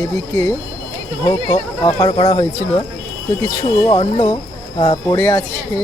দেবীকে ভোগ অফার করা হয়েছিল। তো কিছু অন্ন পড়ে আছে।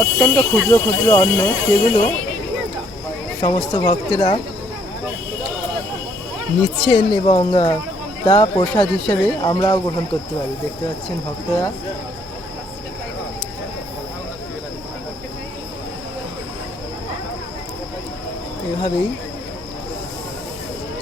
অত্যন্ত ক্ষুদ্র ক্ষুদ্র অন্ন। সেগুলো সমস্ত ভক্তেরা নিচ্ছেন এবং তা প্রসাদ হিসেবে আমরাও গ্রহণ করতে পারি। দেখতে পাচ্ছেন ভক্তরা। এভাবেই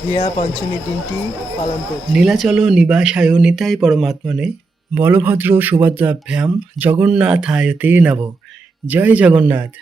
হিয়া পঞ্চমী দিনটি পালন করছে। নীলাচল, নিবাসায় নিতাই পরমাত্মনে। বলভদ্র সুভদ্রাভ্যাম, জগন্নাথ আয়তে নব জয় জগন্নাথ।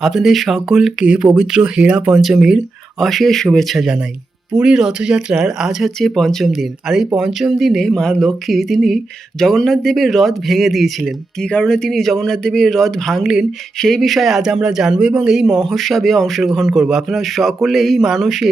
আপনাদের সকলকে পবিত্র হেরা পঞ্চমীর অশেষ শুভেচ্ছা জানাই। পুরী রথযাত্রার আজ হচ্ছে পঞ্চম দিন। আর এই পঞ্চম দিনে মা লক্ষ্মী তিনি জগন্নাথ দেবের রথ ভেঙে দিয়েছিলেন। কী কারণে তিনি জগন্নাথ দেবের রথ ভাঙলেন, সেই বিষয়ে আজ আমরা জানব এবং এই মহোৎসবে অংশগ্রহণ করব। আপনারা সকলেই মানুষে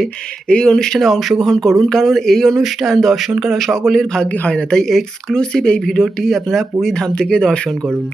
এই অনুষ্ঠানে অংশগ্রহণ করুন, কারণ এই অনুষ্ঠান দর্শন করা সকলের ভাগ্যে হয় না। তাই এক্সক্লুসিভ এই ভিডিওটি আপনারা পুরী ধাম থেকে দর্শন করুন।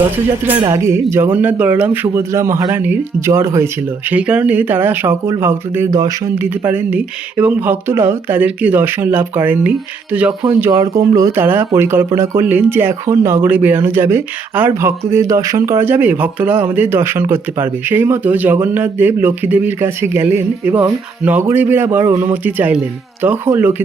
রথযাত্রার আগে জগন্নাথ বলরাম সুভদ্রা মহারানীর জ্বর হয়েছিল। সেই কারণে তারা সকল ভক্তদের দর্শন দিতে পারেননি এবং ভক্তরাও তাদেরকে দর্শন লাভ করেননি। তো যখন জ্বর কমলো, তারা পরিকল্পনা করলেন যে এখন নগরে বেরানো যাবে। আর ভক্তদের দর্শন করা যাবে, ভক্তরাও আমাদের দর্শন করতে পারবে। সেই মতো জগন্নাথ দেব লক্ষ্মী দেবীর কাছে গেলেন এবং নগরে বেরাবার অনুমতি চাইলেন। তখন লক্ষ্মী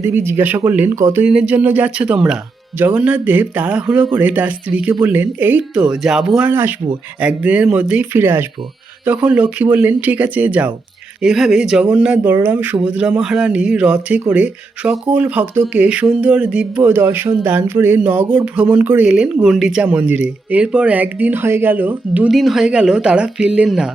দেবী জিজ্ঞাসা করলেন, কতদিনের জন্য যাচ্ছ তোমরা? জগন্নাথ দেব তাড়াহুড়ো করে তার স্ত্রীকে বললেন, এই তো, যাব আর আসব, একদিনের মধ্যেই ফিরে আসব। তখন লক্ষ্মী বললেন, ঠিক আছে, যাও। এভাবে জগন্নাথ বলরাম, সুভদ্রা মহারানী রথে করে সকল ভক্তকে সুন্দর দিব্য দর্শন দান করে নগর ভ্রমণ করে এলেন গুন্ডিচা মন্দিরে। এরপর একদিন হয়ে গেল, দুদিন হয়ে গেল তারা ফিরলেন না।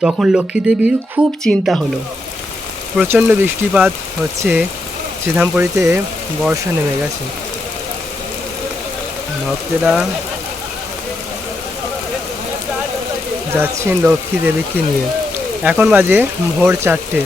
তখন লক্ষ্মী দেবীর খুব চিন্তা হলো। প্রচণ্ড বৃষ্টিপাত হচ্ছে সিধামপুরিতে বর্ষা নেমে গেছে। ভক্তেরা যাচ্ছেন লক্ষ্মী দেবীকে নিয়ে। এখন বাজে ভোর চারটে।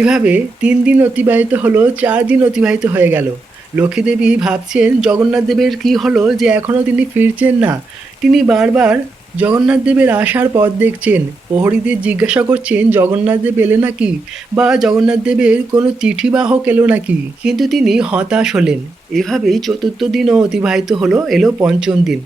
এভাবে তিন দিন অতিবাহিত হলো, চার দিন অতিবাহিত হয়ে গেল। লক্ষ্মীদেবী ভাবছেন, জগন্নাথ দেবের কী হলো যে এখনও তিনি ফিরছেন না। তিনি বারবার জগন্নাথ দেবের আসার পথ দেখছেন। প্রহরীদের জিজ্ঞাসা করছেন, জগন্নাথ দেব এলে নাকি? বা জগন্নাথ দেবের কোনো চিঠিবাহক এলো নাকি? কিন্তু তিনি হতাশ হলেন। এভাবেই চতুর্থ দিনও অতিবাহিত হলো, এলো পঞ্চম দিন।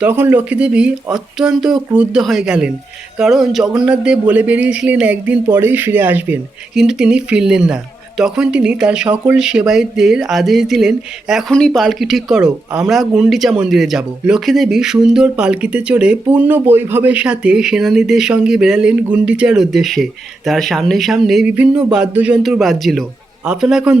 তখন লক্ষ্মীদেবী অত্যন্ত ক্রুদ্ধ হয়ে গেলেন। কারণ জগন্নাথ দেব বলে বেরিয়েছিলেন, একদিন পরেই ফিরে আসবেন। কিন্তু তিনি ফিরলেন না। তখন তিনি তার সকল সেবায়তদের আদেশ দিলেন, এখনই পালকি ঠিক করো, আমরা গুন্ডিচা মন্দিরে যাব। লক্ষ্মীদেবী সুন্দর পালকিতে চড়ে পূর্ণ বৈভবের সাথে সেনানীদের সঙ্গে বেরালেন গুন্ডিচার উদ্দেশ্যে। তার সামনে সামনে বিভিন্ন বাদ্যযন্ত্র বাজছিল। আপনারা এখন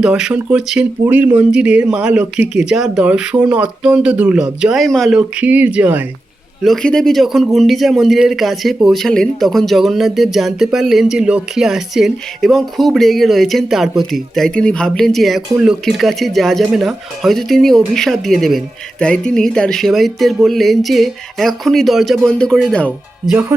দর্শন করছেন পুরীর মন্দিরের মা লক্ষ্মীকে, যার দর্শন অত্যন্ত দুর্লভ। জয় মা লক্ষ্মীর জয়। লক্ষ্মীদেবী যখন গুন্ডিচা মন্দিরের কাছে পৌঁছালেন, তখন জগন্নাথ দেব জানতে পারলেন যে লক্ষ্মী আসছেন এবং খুব রেগে রয়েছেন তার প্রতি। তাই তিনি ভাবলেন যে এখন লক্ষ্মীর কাছে যাওয়া যাবে না, হয়তো তিনি অভিশাপ দিয়ে দেবেন। তাই তিনি তার সেবায়িত্বের বললেন যে এখনই দরজা বন্ধ করে দাও। যখন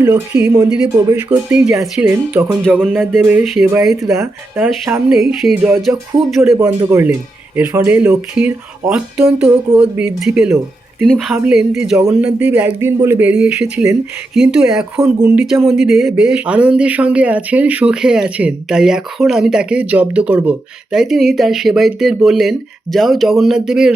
লক্ষ্মী মন্দিরে প্রবেশ করতেই যাচ্ছিলেন, তখন জগন্নাথ দেবের সেবায়িতরা তার সামনেই সেই দরজা খুব জোরে বন্ধ করলেন। এর ফলে লক্ষ্মীর অত্যন্ত ক্রোধ বৃদ্ধি পেল। তিনি ভাবলেন যে জগন্নাথদেব একদিন বলে বেরিয়ে এসেছিলেন, কিন্তু এখন গুন্ডিচা মন্দিরে বেশ আনন্দের সঙ্গে আছেন, সুখে আছেন তাই এখন আমি তাকে জব্দ করব। তাই তিনি তার সেবায়িতদের বললেন, যাও জগন্নাথদেবের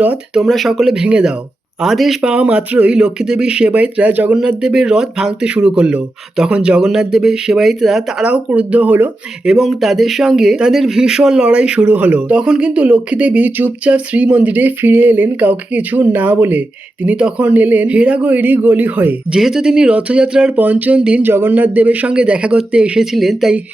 রথ, তোমরা সকলে ভেঙে দাও আদেশ পাওয়া মাত্রই লক্ষ্মীদেবীর সেবায়িতরা জগন্নাথ দেবের রথ ভাঙতে শুরু করল। তখন জগন্নাথ দেবের সেবায়িতরা তারাও ক্রুদ্ধ হলো এবং তাদের সঙ্গে তাদের ভীষণ লড়াই শুরু হলো। তখন কিন্তু লক্ষ্মীদেবী চুপচাপ শ্রী মন্দিরে ফিরে এলেন কাউকে কিছু না বলে। তিনি তখন এলেন হেরাগৈরি গলি হয়ে। যেহেতু তিনি রথযাত্রার পঞ্চম দিন জগন্নাথ দেবের সঙ্গে দেখা করতে এসেছিলেন, তাই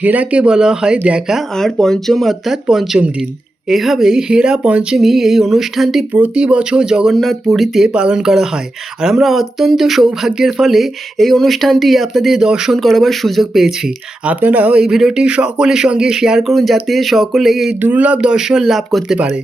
হেরাকে বলা হয় দেখা আর পঞ্চম অর্থাৎ পঞ্চম দিন। এভাবেই হেরা পঞ্চমী এই অনুষ্ঠানটি প্রতি বছর জগন্নাথ পুরীতে পালন করা হয়। আর আমরা অত্যন্ত সৌভাগ্যের ফলে এই অনুষ্ঠানটি আপনাদের দর্শন করাবার সুযোগ পেয়েছি। আপনারাও এই ভিডিওটি সকলের সঙ্গে শেয়ার করুন যাতে সকলেই এই দুর্লভ দর্শন লাভ করতে পারে।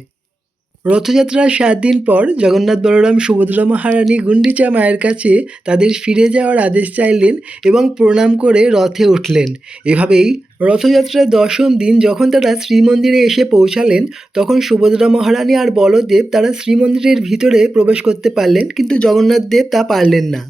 রথযাত্রার সাত দিন পর জগন্নাথ বলরাম, সুভদ্রা মহারানী, গুন্ডিচা মায়ের কাছে তাদের ফিরে যাওয়ার আদেশ চাইলেন এবং প্রণাম করে রথে উঠলেন। এভাবেই রথযাত্রার দশম দিন যখন তারা শ্রীমন্দিরে এসে পৌঁছালেন, তখন সুভদ্রা মহারানী আর বলদেব তারা শ্রীমন্দিরের ভিতরে প্রবেশ করতে পারলেন, কিন্তু জগন্নাথ দেব তা পারলেন না।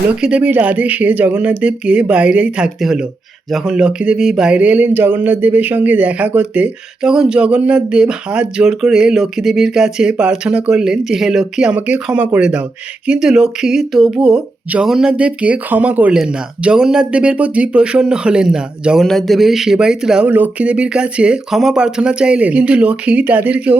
লক্ষ্মীদেবীর আদেশে জগন্নাথদেবকে বাইরেই থাকতে হলো। যখন লক্ষ্মীদেবী বাইরে এলেন জগন্নাথদেবের সঙ্গে দেখা করতে, তখন জগন্নাথদেব হাত জোর করে লক্ষ্মীদেবীর কাছে প্রার্থনা করলেন যে, হে লক্ষ্মী, আমাকে ক্ষমা করে দাও। কিন্তু লক্ষ্মী তবুও জগন্নাথ দেবকে ক্ষমা করলেন না। জগন্নাথ দেবের প্রতি প্রসন্ন হলেন না। জগন্নাথ দেবের সেবায়িতরাও লক্ষ্মী দেবীর কাছে ক্ষমা প্রার্থনা চাইলেন, কিন্তু লক্ষ্মী তাদেরকেও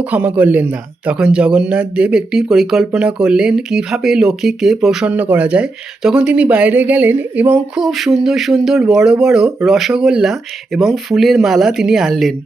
ক্ষমা করলেন না। তখন জগন্নাথ দেব একটি পরিকল্পনা করলেন কীভাবে লক্ষ্মীকে প্রসন্ন করা যায়। তখন তিনি বাইরে গেলেন এবং খুব সুন্দর সুন্দর বড় বড় রসগোল্লা এবং ফুলের মালা তিনি আনলেন।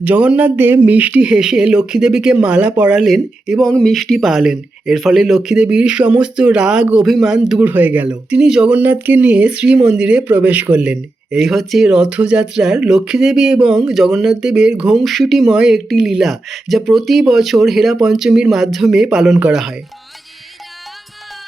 জগন্নাথ দেব মিষ্টি হেসে লক্ষ্মীদেবীকে মালা পরালেন এবং মিষ্টি পালেন। এর ফলে লক্ষ্মীদেবীর সমস্ত রাগ, অভিমান দূর হয়ে গেল। তিনি জগন্নাথকে নিয়ে শ্রীমন্দিরে প্রবেশ করলেন। এই হচ্ছে রথযাত্রার লক্ষ্মীদেবী এবং জগন্নাথ দেবের ঘংসুটিময় একটি লীলা, যা প্রতি বছর হেরা পঞ্চমীর মাধ্যমে পালন করা হয়।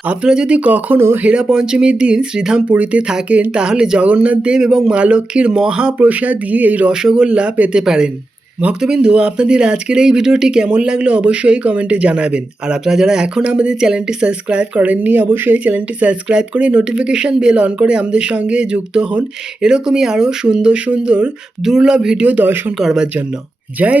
আপনারা যদি কখনো হেরা পঞ্চমীর দিন শ্রীধাম পুরীতে থাকেন, তাহলে জগন্নাথ দেব এবং মা লক্ষ্মীর মহাপ্রসাদ দিয়ে এই রসগোল্লা পেতে পারেন। ভক্তবিন্দু, আপনাদের আজকের এই ভিডিওটি কেমন লাগল অবশ্যই কমেন্টে জানাবেন। আর আপনারা যারা এখন আমাদের চ্যানেলটি সাবস্ক্রাইব করেননি, অবশ্যই চ্যানেলটি সাবস্ক্রাইব করে নোটিফিকেশান বেল অন করে আমাদের সঙ্গে যুক্ত হন। এরকমই আরও সুন্দর সুন্দর, দুর্লভ ভিডিও দর্শন করবার জন্য। জয়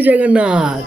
জগন্নাথ!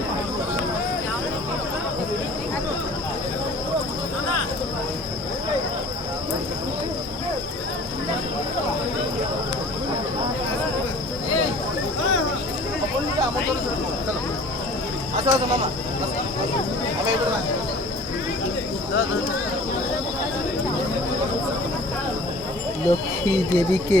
লক্ষ্মী দেবীকে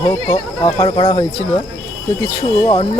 ভোগ অফার করা হয়েছিল। তো কিছু অন্ন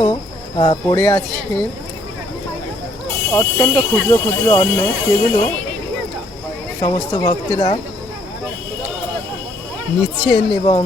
পড়ে আছে। অত্যন্ত ক্ষুদ্র ক্ষুদ্র অন্ন। সেগুলো সমস্ত ভক্তেরা নিচ্ছেন এবং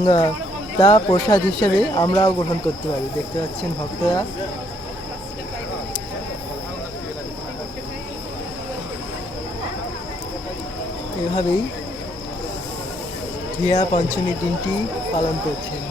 তা প্রসাদ হিসেবে আমরাও গ্রহণ করতে পারি। দেখতে পাচ্ছেন ভক্তরা। এভাবেই হিয়া পঞ্চমী দিনটি পালন করছেন।